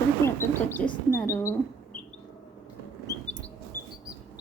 ఎక్కడికి ఎక్కడికి వచ్చేస్తున్నారు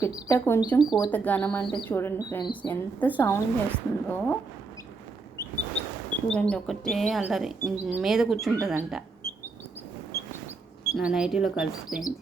పిట్ట కొంచెం కోత గనం అంటే చూడండి ఫ్రెండ్స్ ఎంత సౌండ్ చేస్తుందో. చూడండి ఒకటే అల్లరి. మీద కూర్చుంటుందంట. నా నైటీలో కలిసిపోయింది.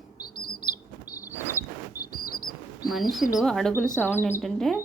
మనుషులు అడుగుల సౌండ్ ఏంటంటే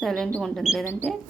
సైలెంట్గా ఉంటుంది. లేదంటే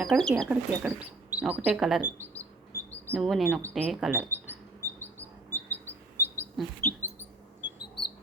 ఎక్కడికి ఎక్కడికి ఎక్కడికి? ఒకటే కలర్. నువ్వు నేను ఒకటే కలర్.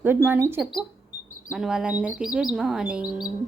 గుడ్ మార్నింగ్ చెప్పు. మన వాళ్ళందరికీ good morning.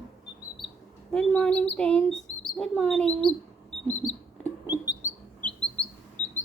Good morning friends. Good morning.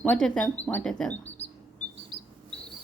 Water తాగు వాటర్ తాగు.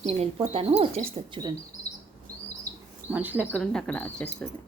నేను వెళ్ళిపోతాను వచ్చేస్తుంది చూడండి. మనుషులు ఎక్కడుంటే అక్కడ వచ్చేస్తుంది.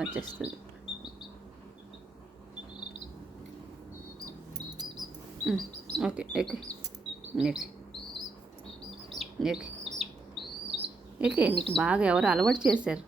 వచ్చేస్తుంది. ఓకే ఓకే ఓకే ఓకే నీకు బాగా ఎవరు అలవాటు చేశారు.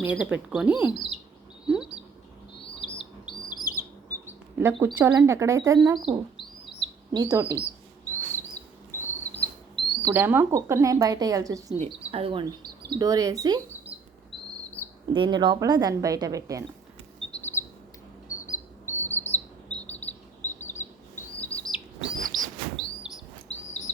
మీద పెట్టుకొని hmm? ఇలా కూర్చోవాలంటే ఎక్కడైతుంది నాకు? నీతోటి. ఇప్పుడేమో కుక్కర్నే బయట వేయాల్సి వస్తుంది. అదిగోండి. డోర్ వేసి దీన్ని లోపల దాన్ని బయట పెట్టాను.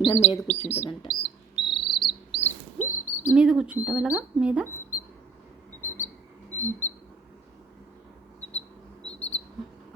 ఇంకా మీద కూర్చుంటుందంట. మీద కూర్చుంటావు ఇలాగా? మీద?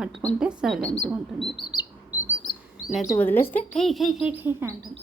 పట్టుకుంటే సైలెంట్గా ఉంటుంది. లేకపోతే వదిలేస్తే కై కై కై కై అంటుంది.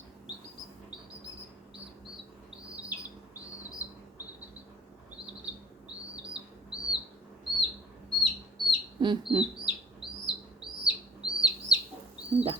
Mm-hmm. ఇందా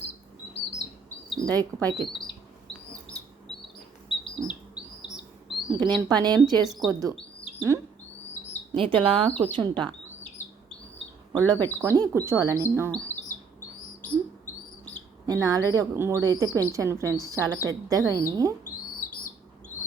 ఇందా ఎక్కువ పైకి ఎక్కు ఇంక నేను పని ఏం చేసుకోవద్దు ఉమ్? నీతో ఇలా కూర్చుంటా. ఒళ్ళో పెట్టుకొని కూర్చోవాలా నిన్ను? నేను ఆల్రెడీ ఒక మూడు అయితే పెంచాను ఫ్రెండ్స్. చాలా పెద్దగా అయినాయి.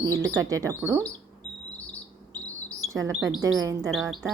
ఇల్లు కట్టేటప్పుడు. చాలా పెద్దగా అయిన తర్వాత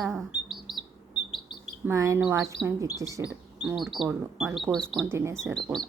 మా ఆయన వాచ్మెన్కి ఇచ్చేసాడు మూడు కోళ్ళు. వాళ్ళు కోసుకొని తినేసారు కూడా.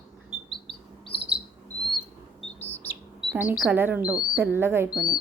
కానీ కలర్ ఉండవు. తెల్లగా అయిపోయినాయి.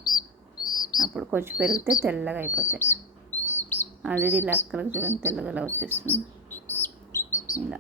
అప్పుడు కొంచెం పెరిగితే తెల్లగా అయిపోతాయి. ఆల్రెడీ లెక్కలకు చూడండి. తెల్లగా వచ్చేస్తుంది. ఇలా.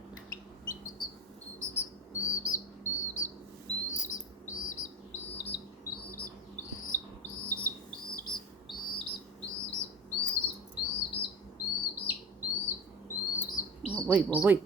ఓయ్ ఓయ్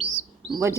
బొజ్జ.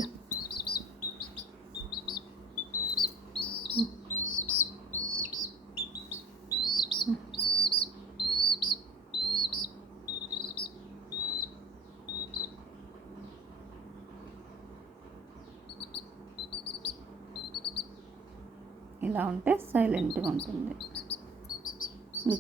ఇలా ఉంటే సైలెంట్గా ఉంటుంది.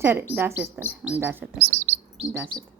సరే దాసేస్తాలే. దాసేస్తా దాసేస్తా